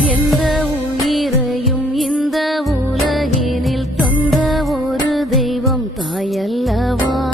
எந்த உயிரையும் இந்த உலகினில் தந்த ஒரு தெய்வம் தாயல்லவா?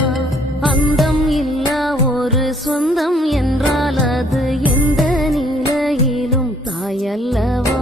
அந்தம் இல்ல ஒரு சொந்தம் என்றால் அது எந்த நிலையிலும் தாயல்லவா?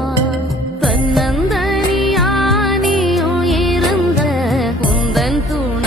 தன்னந்தனியானியும் இருந்த குந்தன் துணை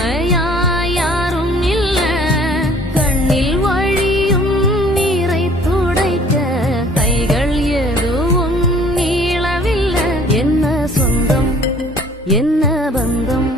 என்ன பந்தம்?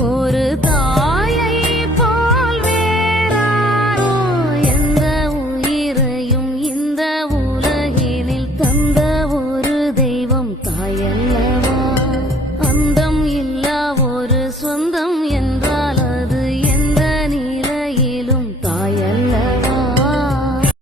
ஒரு தான்